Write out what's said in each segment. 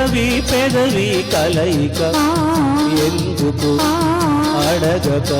పెదవి కలయిక ఆ, ఎందుకు అడగక?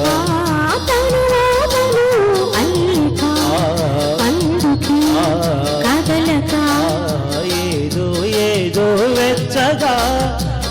ఏదో ఏదో వెచ్చగా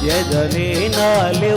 ఎదనే నాలో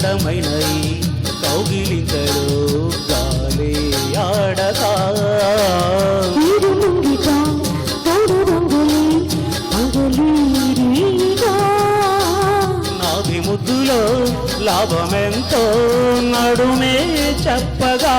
గాఢమైన ఈ కౌగిలింతలో గాలి ఆడగా ముద్దులో లాభమెంతో నడుమే చెప్పగా.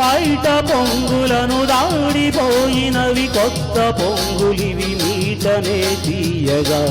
పైట పొంగులను దాడిపోయినవి కొత్త పొంగులివి మీటనే తీయగా.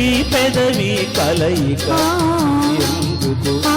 పెదవి పెదవి కలయిక ఎందుకు ఆ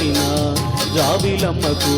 తరువులే జాబిలమ్మకు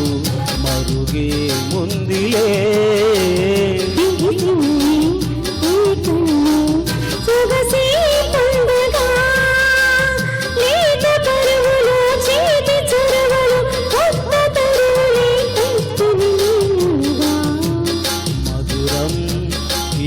మరుగే ముందిలే.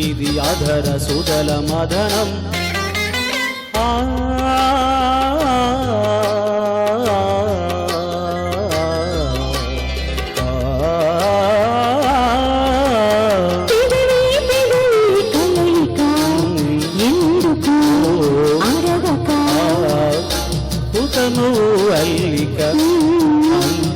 ఇది అధర సుదల మదనం ఆ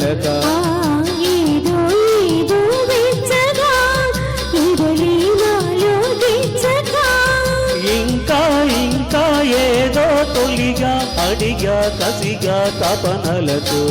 ఏదో ఏదో వెచ్చగా ఇంకా ఏదో తొలిగా అడిగా కసిగా తపనలతో.